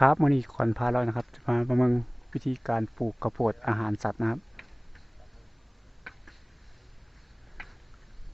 ครับวันนี้ขวัญพาเรานะครับจะมาประเมินวิธีการปลูกข้าวโพดอาหารสัตว์นะครับ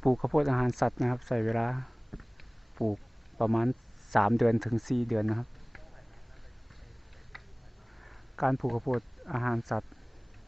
ปลูกข้าวโพดอาหารสัตว์นะครับ ใส่เวลาปลูกประมาณสามเดือนถึงสี่เดือนนะครับ การปลูกข้าวโพดอาหารสัตว์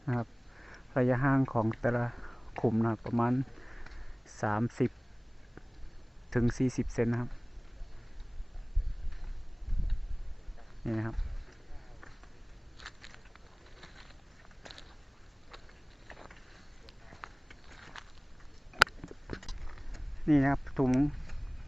นะครับ ระยะห่างของแต่ละขุมนะครับประมาณสามสิบถึงสี่สิบเซนนะครับ นี่นะครับ นี่นะครับถุง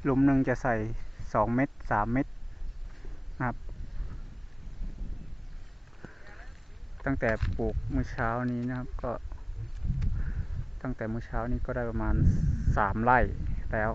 หลุมหนึ่งจะใส่สองเม็ดสามเม็ดนะครับ ตั้งแต่ปลูกเมื่อเช้านี้นะครับก็ ตั้งแต่เมื่อเช้านี้ก็ได้ประมาณสามไร่แล้ว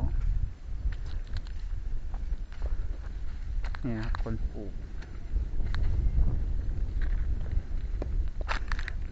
นี่นะครับคนปลูก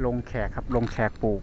ลงแขกครับ ลงแขกปลูก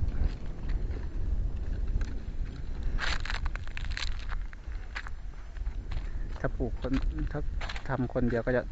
ถ้าปลูกคนถ้าทำคนเดียวก็จะ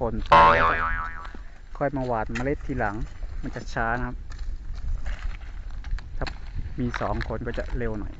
กลนไปแล้วค่อยมาหว่านเมล็ดทีหลัง มันจะช้านะครับ ถ้ามีสองคนก็จะเร็วหน่อย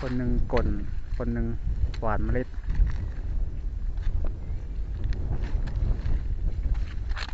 คนหนึ่งกลนคนหนึ่งหว่านเมล็ด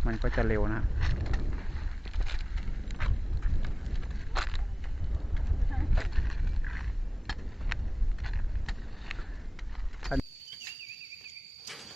มันก็จะเร็วนะครับ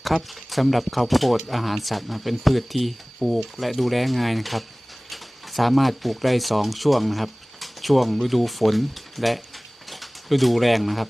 ครับสำหรับข้าวโพดอาหารสัตว์นะเป็นพืชที่ปลูกและดูแลง่ายนะครับ สามารถปลูกได้สองช่วงนะครับ ช่วงฤดูฝนและฤดูแรงนะครับ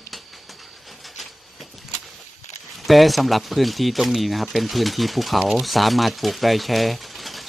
แต่สำหรับพื้นที่ตรงนี้นะครับ เป็นพื้นที่ภูเขาสามารถปลูกได้แค่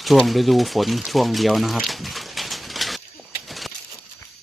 ช่วงฤดูฝนช่วงเดียวนะครับ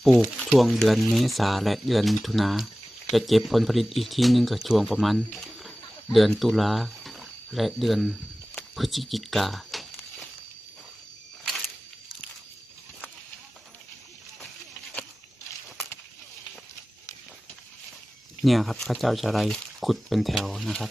ปลูกช่วงเดือนเมษาและเดือนมิถุนาจะเก็บผลผลิตอีกทีหนึงก็ช่วงประมาณ เดือนตุลาและเดือนพฤศจิกา เนี่ยครับพระเจ้าจะไรขุดเป็นแถวนะครับ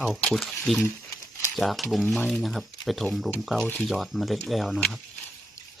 เอาขุดดินจากหลุมไม้นะครับ ไปถมหลุมเก้าที่หยอดเมล็ดแล้วนะครับ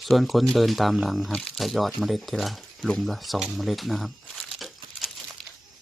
ส่วนคนเดินตามหลังครับก็หยอดเมล็ดทีละหลุมละสองเมล็ดนะครับ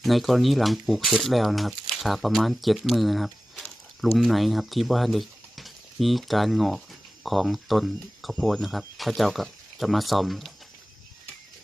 ในกรณีหลังปลูกเสร็จแล้วนะครับ ถาประมาณเจ็ดมือนะครับลุมไหนครับที่ว่านเด็กมีการงอกของต้นข้าวโพดนะครับพระเจ้าก็จะมาซ่อม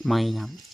ไม้นะครับ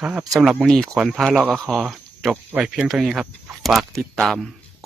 ครับสำหรับวันนี้ขวัญพาเลาะก็ขอ จบไว้เพียงเท่านี้ครับ ฝากติดตาม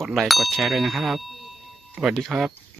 กดไลค์กดแชร์ด้วยนะครับ สวัสดีครับ